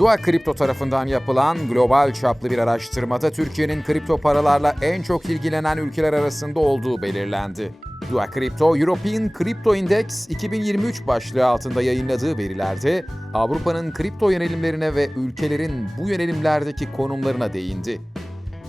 Dua Kripto tarafından yapılan global çaplı bir araştırmada Türkiye'nin kripto paralarla en çok ilgilenen ülkeler arasında olduğu belirlendi. Dua Kripto, European Crypto Index 2023 başlığı altında yayınladığı verilerde Avrupa'nın kripto yönelimlerine ve ülkelerin bu yönelimlerdeki konumlarına değindi.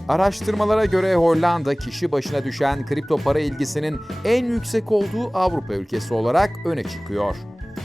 Araştırmalara göre Hollanda kişi başına düşen kripto para ilgisinin en yüksek olduğu Avrupa ülkesi olarak öne çıkıyor.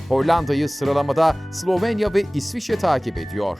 Hollanda'yı sıralamada Slovenya ve İsviçre takip ediyor.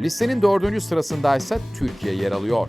Listenin dördüncü sırasındaysa Türkiye yer alıyor.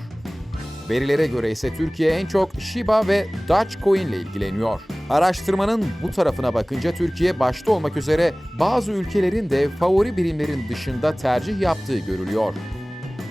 Verilere göre ise Türkiye en çok Shiba ve Dogecoin ile ilgileniyor. Araştırmanın bu tarafına bakınca Türkiye başta olmak üzere bazı ülkelerin de favori birimlerin dışında tercih yaptığı görülüyor.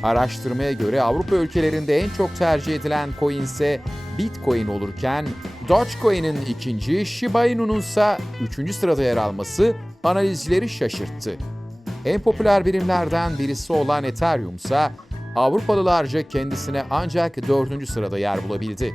Araştırmaya göre Avrupa ülkelerinde en çok tercih edilen coin ise Bitcoin olurken Dogecoin'in ikinci, Shiba Inu'nun ise üçüncü sırada yer alması analizcileri şaşırttı. En popüler birimlerden birisi olan Ethereum ise Avrupalılarca kendisine ancak dördüncü sırada yer bulabildi.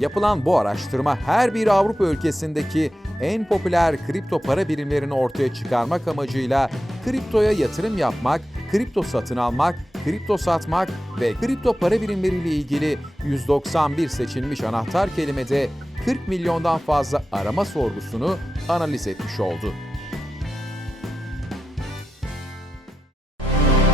Yapılan bu araştırma her bir Avrupa ülkesindeki en popüler kripto para birimlerini ortaya çıkarmak amacıyla kriptoya yatırım yapmak, kripto satın almak, kripto satmak ve kripto para birimleriyle ilgili 191 seçilmiş anahtar kelimede 40 milyondan fazla arama sorgusunu analiz etmiş oldu.